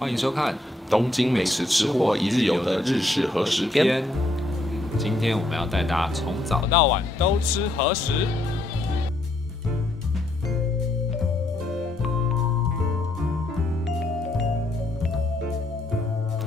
欢迎收看《东京美食吃货一日游的日式和食篇。今天我们要带大家从早到晚都吃和食。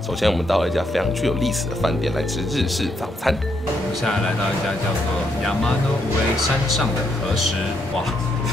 首先，我们到了一家非常具有历史的饭店来吃日式早餐。我们现在来到一家叫做 Yamano Ue 山上的和食。哇，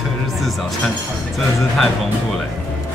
这日式早餐真的是太丰富了。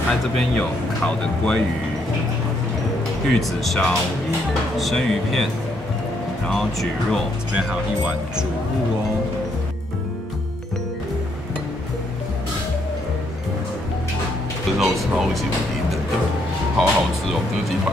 它这边有烤的鲑鱼、玉子烧、生鱼片，然后蒟蒻，这边还有一碗煮物哦。这肉超级无敌嫩的，好好吃哦，这个鸡排。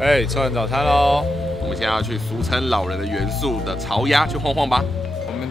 哎，吃完早餐喽，我们现在要去俗称老人的元素的潮鸭去晃晃吧。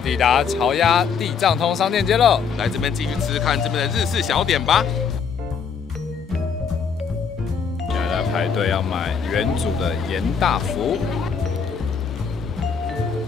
抵达潮鸭地藏通商店街了，来这边继续吃看这边的日式小点吧。现在在排队要买原主的盐大福，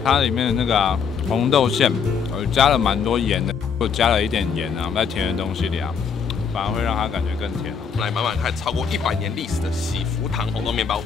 它里面的那个啊红豆馅，我加了蛮多盐的，我加了一点盐啊，在甜的东西里啊。反而会让它感觉更甜。我们来慢慢看超过一百年历史的喜福堂红豆面包，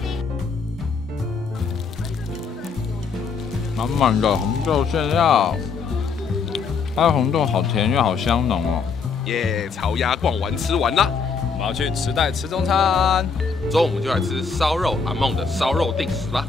满满的红豆馅料，它的红豆好甜又好香浓哦。耶！潮鸭逛完吃完啦，我们要去池袋吃中餐。中午我们就来吃烧肉阿梦的烧肉定食吧。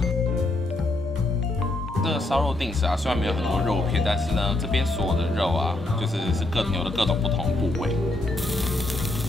这个烧肉定食啊，虽然没有很多肉片，但是呢，这边所有的肉啊，就是是各牛的各种不同部位。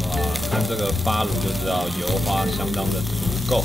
哇看这个发炉就知道油花相当的足够，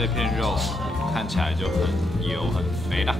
这片肉看起来就很油很肥啦。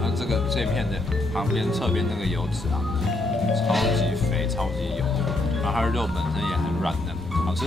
那这个这片的旁边侧边那个油脂啊，超级肥超级油，然后它的肉本身也很软的，好吃。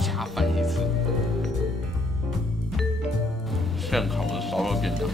加粉一次，现烤的烧肉便当。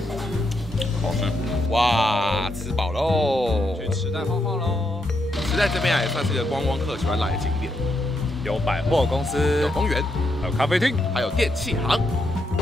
好吃哇！吃饱喽，去池袋晃晃喽。池袋这边啊，也算是一个观光客喜欢来的景点，有百货公司，有公园，还有咖啡厅，还有电器行。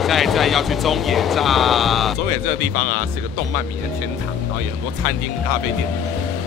下一站要去中野站，中野这个地方啊，是一个动漫迷的天堂，然后有很多餐厅、咖啡店。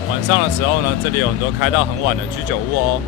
晚上的时候呢，这里有很多开到很晚的居酒屋哦。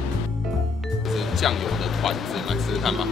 是酱油的团子，来试试看吧。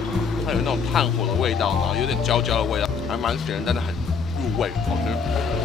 它有那种炭火的味道，然后有点焦焦的味道，还蛮咸，但是很入味，好吃。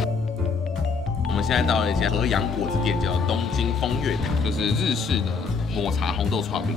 我们现在到了一家和洋果子店，叫东京风月堂，就是日式的抹茶红豆串饼。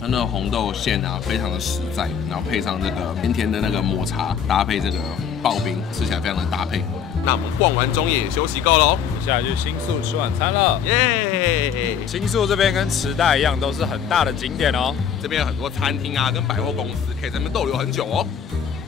它那个红豆馅啊，非常的实在，然后配上这个甜甜的那个抹茶，搭配这个刨冰，吃起来非常的搭配。那我们逛完中野休息够了哦，接下来去新宿吃晚餐了。耶！新宿这边跟池袋一样，都是很大的景点哦。这边有很多餐厅啊，跟百货公司，可以在那边逗留很久哦。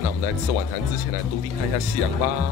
那我们在吃晚餐之前，来笃定看一下夕阳吧。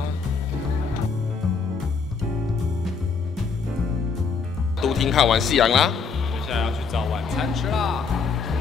厅看完夕阳啦，接下来要去找晚餐吃啦。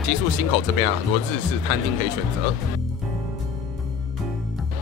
新宿新口这边啊，很多日式餐厅可以选择。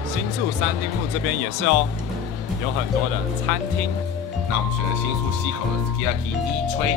新宿三丁目这边也是哦，有很多的餐厅。那我们选择新宿西口的 Sukiyaki 一吹。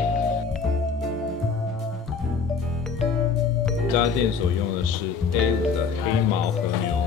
这家店所用的是 A 五的黑毛和牛。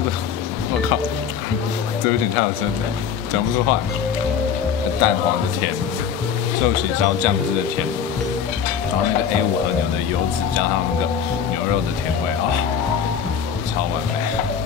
我靠，这有点太有深了，讲不出话。蛋黄的甜，寿喜烧酱汁的甜，然后那个 A 五和牛的油脂加上那个牛肉的甜味啊，超完美。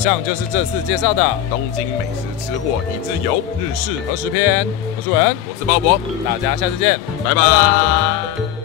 上就是这次介绍的东京美食吃货一日游日式和食篇。我是文，我是鲍勃，大家下次见，拜拜。